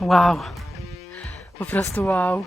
Wow. Po prostu wow.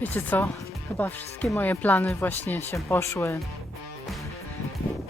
Wiecie co? Chyba wszystkie moje plany właśnie się poszły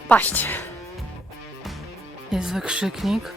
paść. Jest wykrzyknik.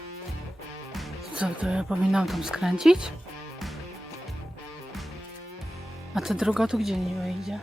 Co to ja powinnam tam skręcić? A ta droga tu gdzie niby idzie?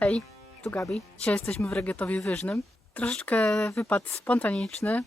Hej, tu Gabi. Dzisiaj jesteśmy w Regetowie Wyżnym. Troszeczkę wypad spontaniczny.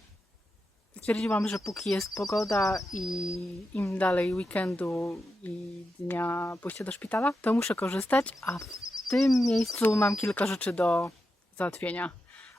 Stwierdziłam, że póki jest pogoda i im dalej weekendu i dnia pójścia do szpitala, to muszę korzystać, a w tym miejscu mam kilka rzeczy do załatwienia.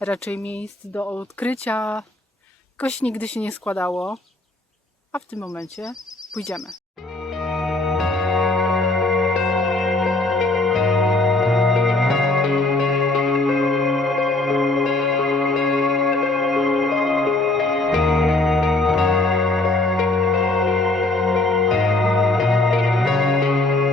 Raczej miejsc do odkrycia. Jakoś nigdy się nie składało, a w tym momencie pójdziemy.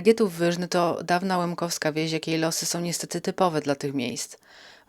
Regietów Wyżny to dawna łemkowska wieś, jakiej losy są niestety typowe dla tych miejsc.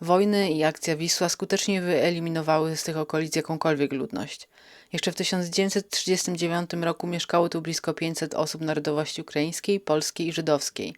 Wojny i akcja Wisła skutecznie wyeliminowały z tych okolic jakąkolwiek ludność. Jeszcze w 1939 roku mieszkało tu blisko 500 osób narodowości ukraińskiej, polskiej i żydowskiej.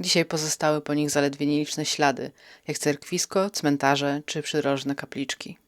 Dzisiaj pozostały po nich zaledwie nieliczne ślady, jak cerkwisko, cmentarze czy przydrożne kapliczki.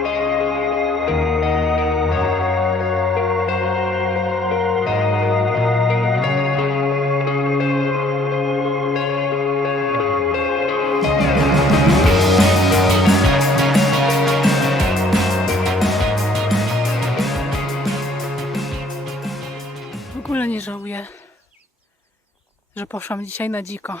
Że poszłam dzisiaj na dziko.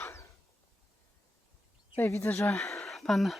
Tutaj widzę, że pan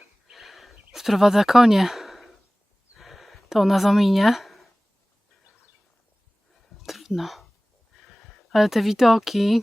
sprowadza konie. To na zominie. Trudno. Ale te widoki.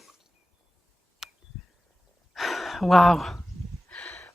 Wow.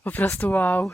Po prostu wow.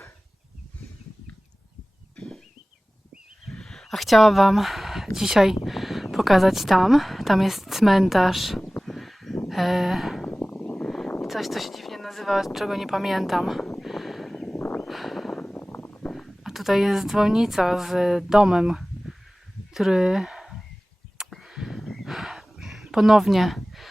A chciałam Wam dzisiaj pokazać tam. Tam jest cmentarz. E, coś, co się dziwnie nazywa, czego nie pamiętam. A tutaj jest dzwonnica z domem, który ponownie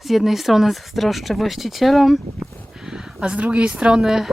z jednej strony zazdroszczę właścicielom, a z drugiej strony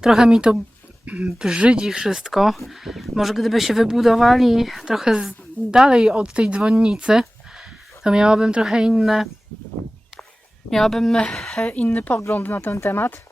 trochę mi to brzydzi wszystko. Może gdyby się wybudowali trochę dalej od tej dzwonnicy, to miałabym trochę inne. Miałabym e, inny pogląd na ten temat.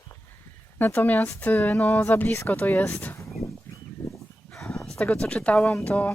Natomiast y, no, za blisko to jest. Z tego co czytałam, to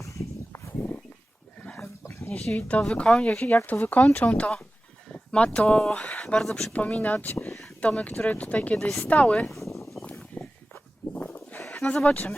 jeśli to jak to wykończą, to ma to bardzo przypominać domy, które tutaj kiedyś stały. No zobaczymy.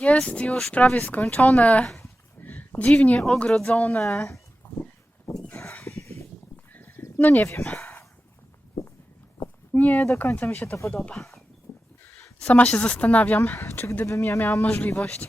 Jest już prawie skończone, dziwnie ogrodzone. No nie wiem. Nie do końca mi się to podoba. Sama się zastanawiam, czy gdybym ja miała możliwość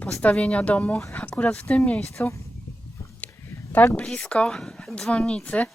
postawienia domu akurat w tym miejscu, tak blisko dzwonnicy,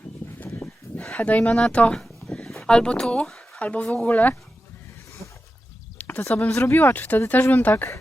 dajmy na to albo tu, albo w ogóle, to co bym zrobiła? Czy wtedy też bym tak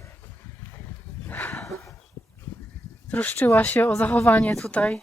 troszczyła się o zachowanie tutaj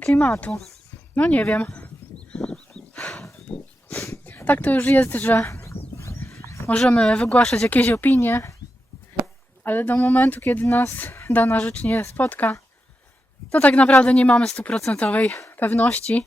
klimatu? No nie wiem. Tak to już jest, że możemy wygłaszać jakieś opinie, ale do momentu, kiedy nas dana rzecz nie spotka, to tak naprawdę nie mamy stuprocentowej pewności,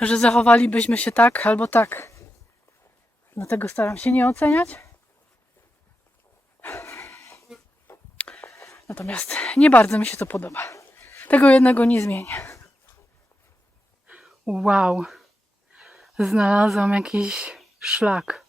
że zachowalibyśmy się tak albo tak. Dlatego staram się nie oceniać. Natomiast nie bardzo mi się to podoba. Tego jednego nie zmienię. Wow. Znalazłam jakiś szlak.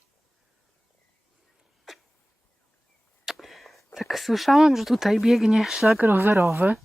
Tak słyszałam, że tutaj biegnie szlak rowerowy.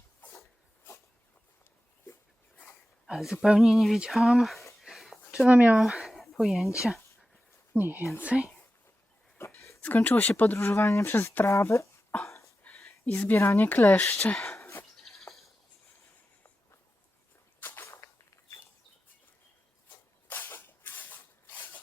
Ale zupełnie nie wiedziałam, czy no miałam pojęcia. Mniej więcej. Skończyło się podróżowanie przez trawy. i zbieranie kleszczy.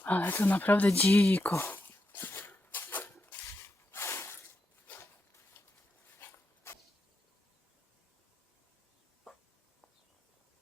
Ale to naprawdę dziko.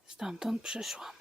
Stamtąd przyszłam.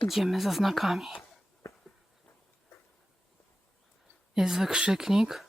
Idziemy za znakami. Jest wykrzyknik.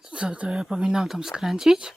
Co to ja powinnam tam skręcić?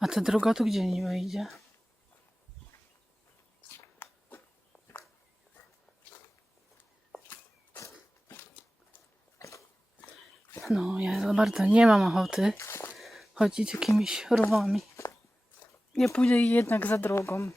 A ta droga tu gdzie niby idzie? No, ja za bardzo nie mam ochoty chodzić jakimiś rowami. Nie pójdę jednak za drogą,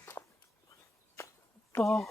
bo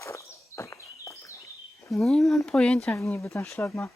nie mam pojęcia, jak niby ten szlak ma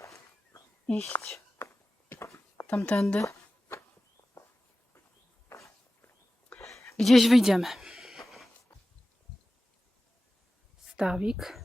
iść tamtędy. Gdzieś wyjdziemy. Stawik.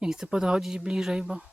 Nie chcę podchodzić bliżej, bo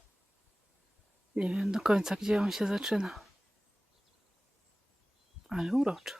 nie wiem do końca, gdzie on się zaczyna. Ale uroczo.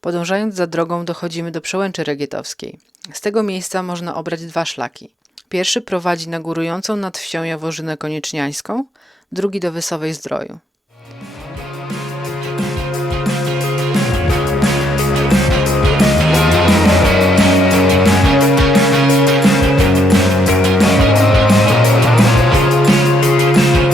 Podążając za drogą dochodzimy do przełęczy regietowskiej. Z tego miejsca można obrać dwa szlaki. Pierwszy prowadzi na górującą nad wsią Jaworzynę Konieczniańską, drugi do Wysowej Zdroju.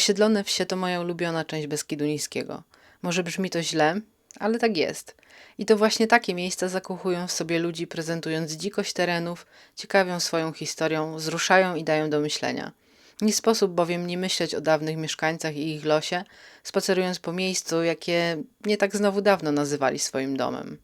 Wysiedlone wsie to moja ulubiona część Beskidu Niskiego. Może brzmi to źle, ale tak jest. I to właśnie takie miejsca zakochują w sobie ludzi, prezentując dzikość terenów, ciekawią swoją historią, wzruszają i dają do myślenia. Nie sposób bowiem nie myśleć o dawnych mieszkańcach i ich losie, spacerując po miejscu, jakie nie tak znowu dawno nazywali swoim domem.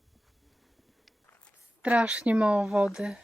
Strasznie mało wody.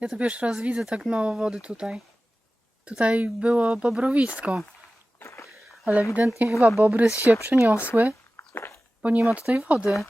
Ja to pierwszy raz widzę tak mało wody tutaj. Tutaj było bobrowisko. Ale ewidentnie chyba bobry się przeniosły, bo nie ma tutaj wody.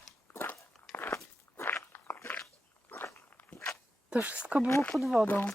To wszystko było pod wodą.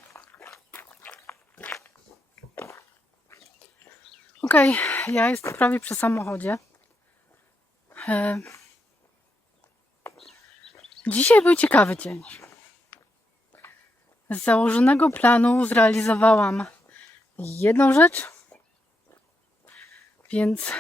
Okej, ja jestem prawie przy samochodzie. E, Dzisiaj był ciekawy dzień. Z założonego planu zrealizowałam jedną rzecz, więc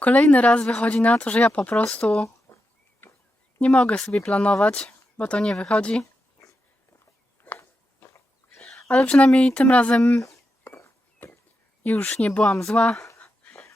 kolejny raz wychodzi na to, że ja po prostu nie mogę sobie planować, bo to nie wychodzi. Ale przynajmniej tym razem już nie byłam zła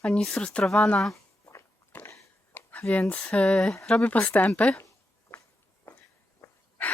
ani sfrustrowana, więc yy, robię postępy.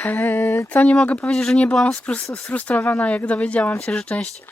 Eee, To nie mogę powiedzieć, że nie byłam sfrustrowana, jak dowiedziałam się, że część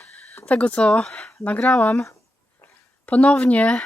tego, co nagrałam, ponownie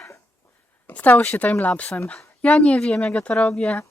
stało się timelapsem. Ja nie wiem, jak ja to robię.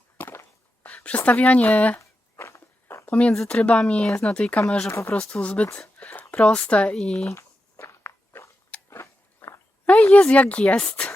Przestawianie pomiędzy trybami jest na tej kamerze po prostu zbyt proste i. No i jest jak jest.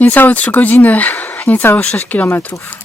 Niecałe 3 godziny, niecałe 6 kilometrów.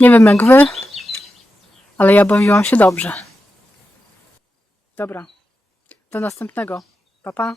Nie wiem jak wy, ale ja bawiłam się dobrze. Dobra. Do następnego. Pa pa.